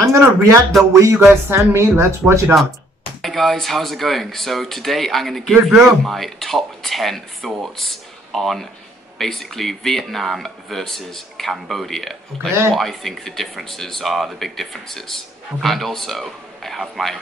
I'm gonna react the way you guys send me. Let's watch it out. Hey guys, how's it going? So today I'm going to give Good, you my top 10 thoughts on basically Vietnam versus Cambodia. Okay. Like what I think the differences are, the big differences. Okay. And also, I have my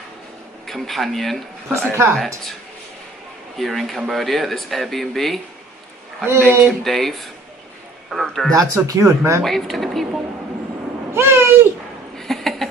companion that I Pussycat. met here in Cambodia, this Airbnb. I've Hey. named him Dave. Hello Dave. That's so cute, man. Wave to the people.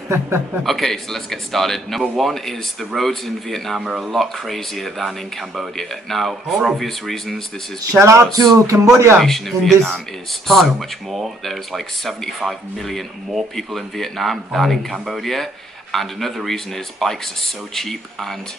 Okay, so let's get started. Number one is the roads in Vietnam are a lot crazier than in Cambodia. Now, for Oh. obvious reasons, this is Shout out because to Cambodia population in, in this Vietnam is so much more. There's like 75 million more people in Vietnam than in Oh. Cambodia. And another reason is bikes are so cheap and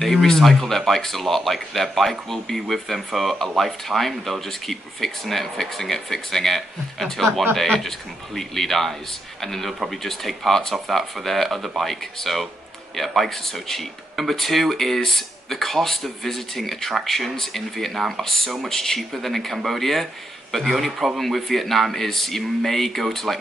they Hmm. recycle their bikes a lot. Like their bike will be with them for a lifetime. They'll just keep fixing it and fixing it, fixing it until one day it just completely dies. And then they'll probably just take parts off that for their other bike. So yeah, bikes are so cheap. Number two is the cost of visiting attractions in Vietnam are so much cheaper than in Cambodia. But the only problem with Vietnam is you may go to like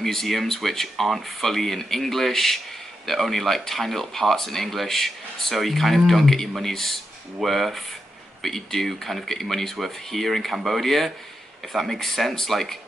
museums which aren't fully in English. They're only like tiny little parts in English, so you kind of don't get your money's worth. But you do kind of get your money's worth here in Cambodia, if that makes sense. Like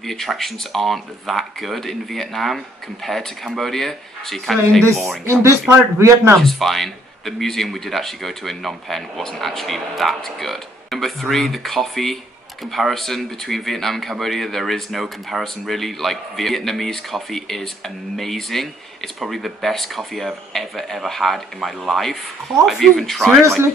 the attractions aren't that good in Vietnam compared to Cambodia, so you So kind of in pay this more in in this Cambodia, part, Vietnam. which is fine. The museum we did actually go to in Phnom Penh wasn't actually that good. Number 3 uh-huh. the coffee comparison between Vietnam and Cambodia. There is no comparison really. Like Vietnamese coffee is amazing. It's probably the best coffee I've ever ever had in my life. I've even tried Seriously? like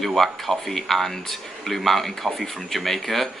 Luwak coffee and Blue Mountain coffee from Jamaica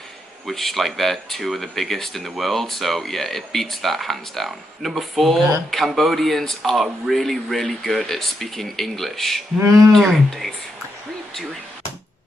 which like they're two of the biggest in the world so yeah it beats that hands down number four Okay. cambodians are really really good at speaking english Hmm. doing dave what are you doing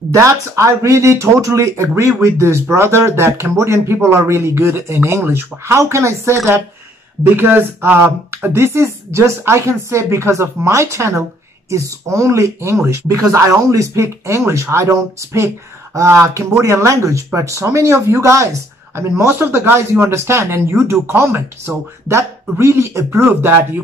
That's I really totally agree with this brother that Cambodian people are really good in English. How can I say that? Because um, this is just I can say because of my channel is only English because I only speak English. I don't speak uh, Cambodian language. But so many of you guys, I mean, most of the guys you understand and you do comment. So that really approved that you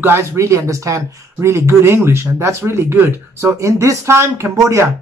guys really understand really good English and that's really good. So in this time, Cambodia,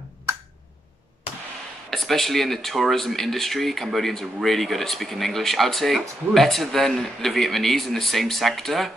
especially in the tourism industry cambodians are really good at speaking english. I would say better than the vietnamese in the same sector.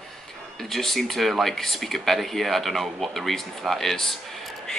They just seem to like speak it better here. I don't know what the reason for that is.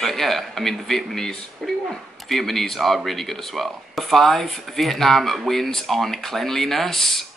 But yeah i mean the vietnamese what do you want? Vietnamese are really good as well. Number five vietnam wins on cleanliness.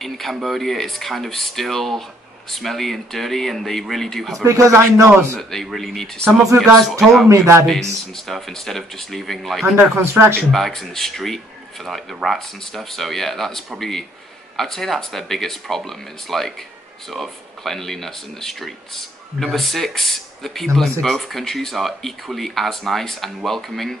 In cambodia it's kind of still smelly and dirty and they really do have It's a because I know that they really need to some of you guys told me that it's and stuff instead of just leaving like under construction. bags in the street for like the rats and stuff. So yeah, that's probably I'd say that's their biggest problem is like sort of cleanliness in the streets. Number six, the people Number in both countries are equally as nice and welcoming.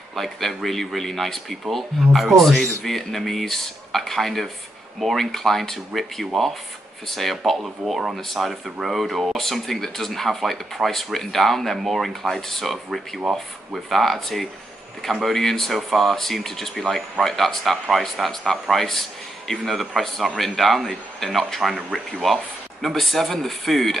Like they're really, really nice people. I would say the Vietnamese are kind of more inclined to rip you off for say a bottle of water on the side of the road or something that doesn't have like the price written down. They're more inclined to sort of rip you off with that. I'd say the Cambodians so far seem to just be like, right, that's that price, that's that price. Even though the prices aren't written down, they, they're not trying to rip you off. Number seven, the food.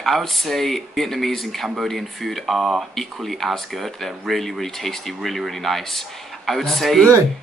I would say Vietnamese and Cambodian food are equally as good. They're really, really tasty, really, really nice. I would That's say good.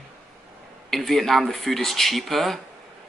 in Vietnam the food is cheaper.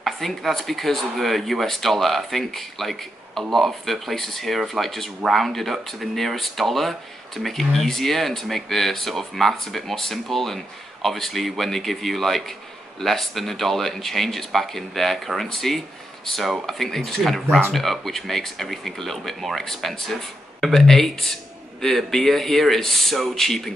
I think that's because of the US dollar. I think like a lot of the places here have like just rounded up to the nearest dollar to make it Yeah. easier and to make the sort of maths a bit more simple and obviously when they give you like less than a dollar in change it's back in their currency. So I think they just kind of round it up which makes everything a little bit more expensive. Number 8 the beer here is so cheap in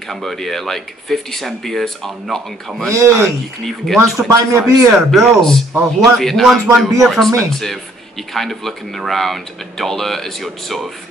Cambodia. Like 50 cent beers are not uncommon, Hey, and you can even who get wants to buy me a beer, bro? Or oh, who In wa- who wants one beer from me? You're kind of looking around a dollar as your sort of.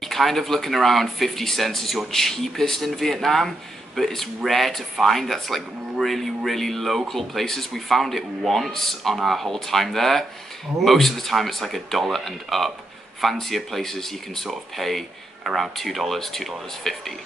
You're kind of looking around 50 cents as your cheapest in Vietnam, but it's rare to find. That's like really, really local places. We found it once on our whole time there. Oh. Most of the time, it's like a dollar and up. Fancier places, you can sort of pay around two dollars, two dollars fifty.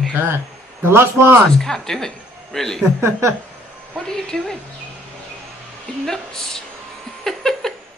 Okay. The last one. What's one. this cat doing? Really? what are you doing? You nuts.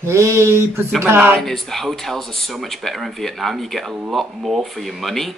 Hey, pussycat. Number nine is the hotels are so much better in Vietnam. You get a lot more for your money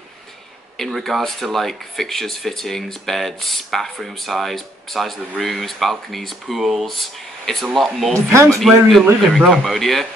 in regards to like fixtures, fittings, beds, bathroom size, size of the rooms, balconies, pools. It's a lot more Depends for your money where you're than living, here in bro. Cambodia.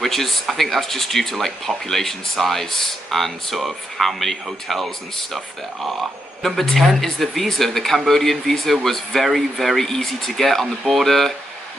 Which is, I think that's just due to like population size and sort of how many hotels and stuff there are. Number 10 is the visa. The Cambodian visa was very, very easy to get on the border.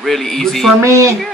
Really easy. Good for me.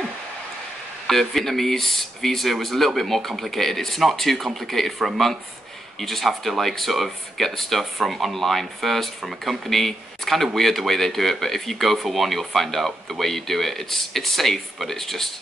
The Vietnamese visa was a little bit more complicated. It's not too complicated for a month. You just have to like sort of get the stuff from online first from a company. It's kind of weird the way they do it, but if you go for one, you'll find out the way you do it. It's it's safe, but it's just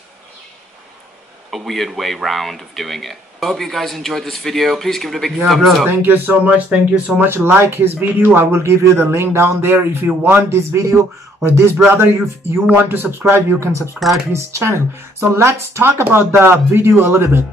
a weird way round of doing it. I hope you guys enjoyed this video. Please give it a big Yeah, thumbs bro, up. thank you so much. Thank you so much. Like his video. I will give you the link down there. If you want this video or this brother, if you want to subscribe, you can subscribe his channel. So let's talk about the video a little bit.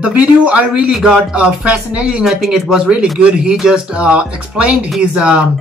The video I really got uh, fascinating. I think it was really good. He just uh, explained his um,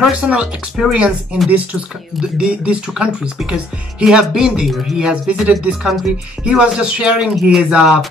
personal experience in these two th- these two countries because he has been there. He has visited this country. He was just sharing his uh,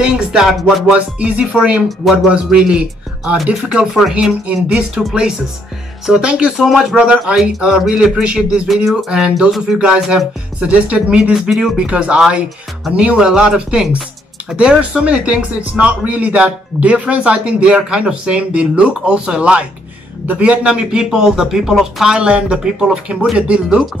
things that what was easy for him, what was really uh, difficult for him in these two places. So thank you so much, brother. I uh, really appreciate this video, and those of you guys have suggested me this video because I knew a lot of things there are so many things it's not really that difference i think they are kind of same they look also alike the vietnamese people the people of thailand the people of cambodia they look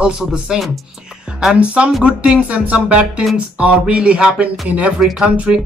also the same and some good things and some bad things are really happen in every country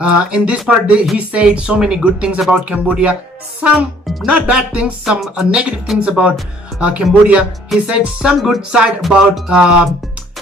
uh, in this part they, he said so many good things about cambodia some not bad things some uh, negative things about uh, cambodia he said some good side about uh,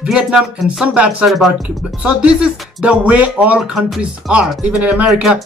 Vietnam and some bad side about Cuba. So this is the way all countries are. Even in America,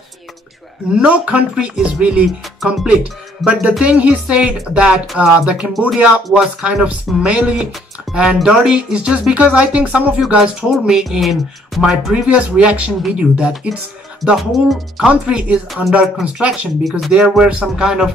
no country is really complete. But the thing he said that uh, the Cambodia was kind of smelly and dirty is just because I think some of you guys told me in my previous reaction video that it's the whole country is under construction because there were some kind of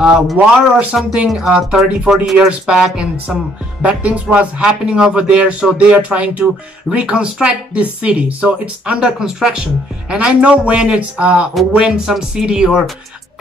uh, war or something uh, 30 40 years back and some bad things was happening over there. So they are trying to reconstruct this city. So it's under construction. And i know when it's uh, when some city or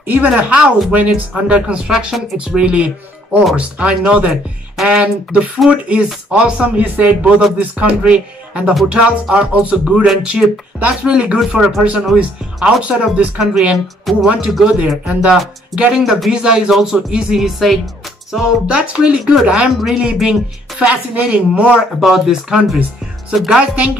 even a house when it's under construction it's really worse i know that. And the food is awesome he said both of this country and the hotels are also good and cheap. That's really good for a person who is outside of this country and who want to go there. And the getting the visa is also easy he said so that's really good. I'm really being fascinating more about these countries. So guys thank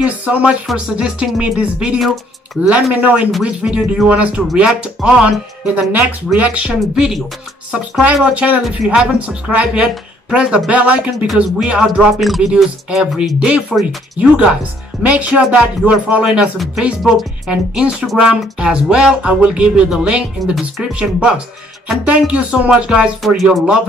you so much for suggesting me this video. Let me know in which video do you want us to react on in the next reaction video. Subscribe our channel if you haven't subscribed yet press the bell icon because we are dropping videos every day for you guys. Make sure that you are following us on facebook and instagram as well. I will give you the link in the description box. And thank you so much guys for your love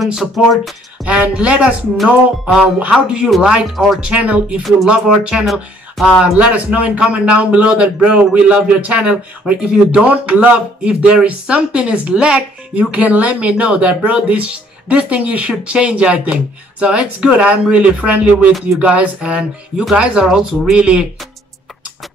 and support. And let us know uh, how do you like our channel? If you love our channel uh, let us know in comment down below that bro we love your channel. Or if you don't love if there is something is lack you can let me know that bro this this thing you should change i think. So it's good. I'm really friendly with you guys and you guys are also really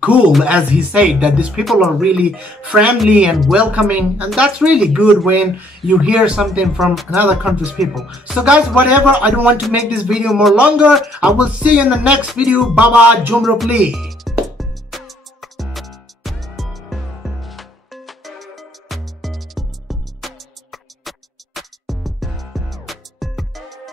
cool as he said that these people are really friendly and welcoming and that's really good when you hear something from another country's people. So guys whatever i don't want to make this video more longer. I will see you in the next video. Baba jumrukli